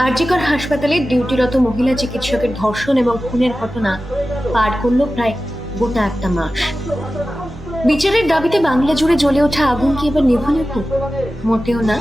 আরজিকর হাসপাতালে ডিউটিরত মহিলা চিকিৎসকের ধর্ষণ এবং খুনের ঘটনা পার করলো প্রায় গোটা একটা মাস বিচারের দাবিতে বাংলা জুড়ে জ্বলে ওঠা আগুন কি এবার নেভু নেভু মোটেও না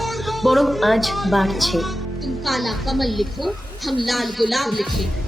বরং আজ বাড়ছে तुम काला कमल लिखो हम लाल गुलाब लिखेंगे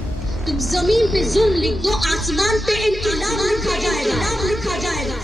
तुम जमीन पे जुल्म लिख दो आसमान पे इनकलाब लिखा जाएगा लिखा जाएगा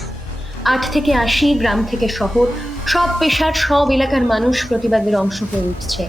আট থেকে আশি গ্রাম থেকে শহর সব পেশার সব এলাকার মানুষ প্রতিবাদের অংশ হয়ে উঠছে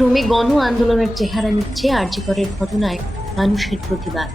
ক্রমে গণ আন্দোলনের চেহারা নিচ্ছে আরজিকরের ঘটনায় মানুষের প্রতিবাদ।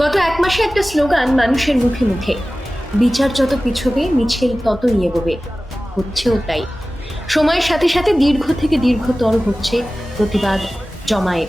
গত এক মাসে একটা স্লোগান মানুষের মুখে মুখে। বিচার যত পিছবে, মিছিল ততই এগোবে। হচ্ছেও তাই। সময়ের সাথে সাথে দীর্ঘ থেকে দীর্ঘতর হচ্ছে প্রতিবাদ, জমায়েত।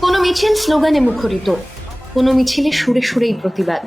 কোনো মিছিল স্লোগানে মুখরিত, কোনো মিছিলে সুরে সুরেই প্রতিবাদ।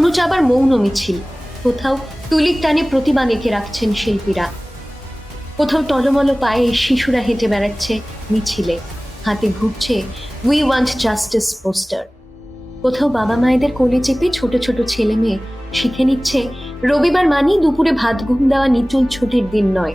কোনো চাবার মৌন মিছিল। কোথাও তুলির টানে প্রতিমা এঁকে রাখছেন শিল্পীরা। কোথাও টলমল পায়ে শিশুরা হেঁটে বেড়াচ্ছে মিছিলে। হাতে ঘুরছে উই ওয়ান্ট জাস্টিস পোস্টার কোথাও বাবা মায়েদের কোলে চেপে ছোট ছোট ছেলে মেয়ে শিখে নিচ্ছে, রবিবার মানেই দুপুরে ভাত ঘুম দেওয়া নিচুল ছুটির দিন নয়।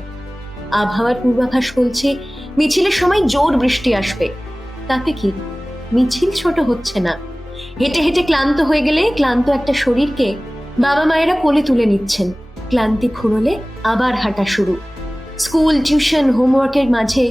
আবহাওয়ার পূর্বাভাস বলছে, মিছিলের সময় জোর বৃষ্টি আসবে। তাতে কি? মিছিল ছোট হচ্ছে না। হেঁটে হেঁটে ক্লান্ত হয়ে গেলে ক্লান্ত একটা শরীরকে বাবা মায়েরা কোলে তুলে নিচ্ছেন। ক্লান্তি ফুরলে আবার হাঁটা শুরু। স্কুল, টিউশন, হোমওয়ার্কের মাঝে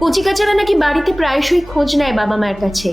কচিকাচারা নাকি বাড়িতে প্রায়শই খোঁজ নেয় বাবা মায়ের কাছে।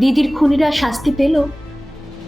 দিদির খুনিরা শাস্তি পেল।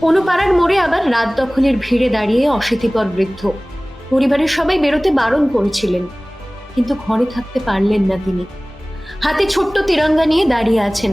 কোনো পাড়ার মোড়ে আবার রাত দখলের ভিড়ে দাঁড়িয়ে অশীতিপর বৃদ্ধ। পরিবারের সবাই বেরোতে বারণ করেছিলেন, কিন্তু ঘরে থাকতে পারলেন না তিনি। হাতে ছোট্ট তিরঙ্গা নিয়ে দাঁড়িয়ে আছেন।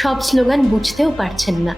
সব স্লোগান বুঝতেও পারছেন না।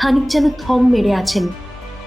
খানিক যেন থম মেরে আছেন।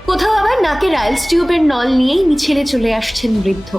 কোথাও আবার নাকে রাইলস টিউবের নল নিয়েই মিছিলে চলে আসছেন বৃদ্ধ।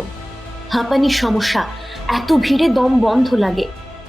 হাঁপানির সমস্যা, এত ভিড়ে দম বন্ধ লাগে,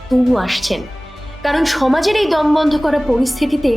তবু আসছেন। কারণ সমাজের এই দম বন্ধ করা পরিস্থিতিতে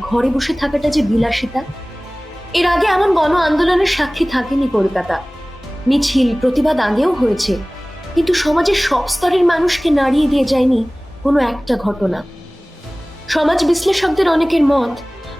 ঘরে বসে থাকাটা যে বিলাসিতা, এর আগে এমন গণ আন্দোলনের সাক্ষী থাকেনি কলকাতা। মিছিল, প্রতিবাদ আগেও হয়েছে, কিন্তু সমাজের সব স্তরের মানুষকে নাড়িয়ে দিয়ে যায়নি কোনো একটা ঘটনা। সমাজ বিশ্লেষকদের অনেকের মত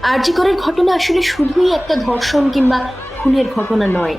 আরজিকরের ঘটনা আসলে শুধুই একটা ধর্ষণ কিংবা খুনের ঘটনা নয়।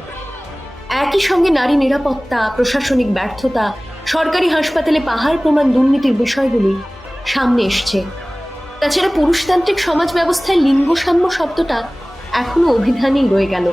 একই সঙ্গে নারী নিরাপত্তা, প্রশাসনিক ব্যর্থতা, সরকারি হাসপাতালে পাহাড় প্রমাণ দুর্নীতির বিষয়গুলি সামনে এসছে। তাছাড়া পুরুষতান্ত্রিক সমাজ ব্যবস্থায় লিঙ্গ সাম্য শব্দটা এখনও অভিধানেই রয়ে গেল।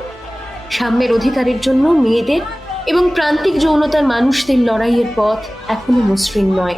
সাম্যের অধিকারের জন্য মেয়েদের এবং প্রান্তিক যৌনতার মানুষদের লড়াইয়ের পথ এখনও মসৃণ নয়।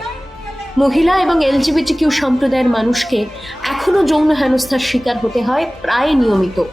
মহিলা এবং এলজিবিটি কিউ সম্প্রদায়ের মানুষকে এখনও যৌন হেনস্থার শিকার হতে হয় প্রায় নিয়মিত।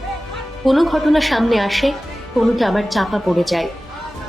কোনো ঘটনা সামনে আসে, কোনোটা আবার চাপা পড়ে যায়।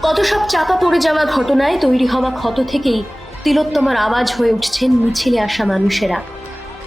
কত সব চাপা পড়ে যাওয়া ঘটনায় তৈরি হওয়া ক্ষত থেকেই তিলোত্তমার আওয়াজ হয়ে উঠছেন মিছিলে আসা মানুষেরা।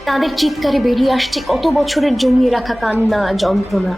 তাদের চিৎকারে বেরিয়ে আসছে কত বছরের জমিয়ে রাখা কান্না, যন্ত্রণা।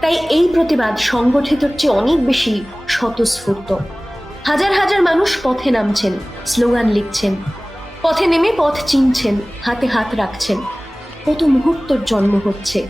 তাই এই প্রতিবাদ সংগঠিতর চেয়ে অনেক বেশি স্বতঃস্ফূর্ত। হাজার হাজার মানুষ পথে নামছেন, স্লোগান লিখছেন। পথে নেমে পথ চিনছেন, হাতে হাত রাখছেন। কত মুহূর্তর জন্ম হচ্ছে।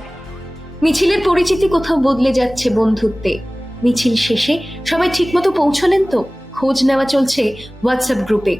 মিছিলের পরিচিতি কোথাও বদলে যাচ্ছে বন্ধুত্বে। মিছিল শেষে সবাই ঠিকমতো পৌঁছলেন তো? খোঁজ নেওয়া চলছে হোয়াটসঅ্যাপ গ্রুপে।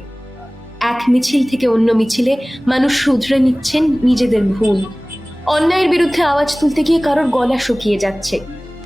এক মিছিল থেকে অন্য মিছিলে মানুষ শুধরে নিচ্ছেন নিজেদের ভুল। অন্যায়ের বিরুদ্ধে আওয়াজ তুলতে গিয়ে কারোর গলা শুকিয়ে যাচ্ছে।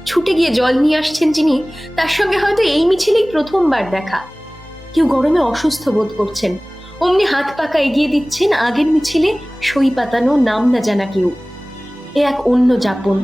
ছুটে গিয়ে জল নিয়ে আসছেন যিনি, তার সঙ্গে হয়তো এই মিছিলেই প্রথমবার দেখা। কেউ গরমে অসুস্থ বোধ করছেন। অমনি হাত পাকা এগিয়ে দিচ্ছেন আগের মিছিলে সই পাতানো নাম না জানা কেউ। এ এক অন্য যাপন।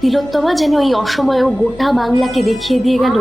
তিলোত্তমা যেন এই অসময়েও গোটা বাংলাকে দেখিয়ে দিয়ে গেল,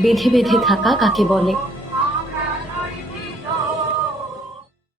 বেঁধে বেঁধে থাকা কাকে বলে।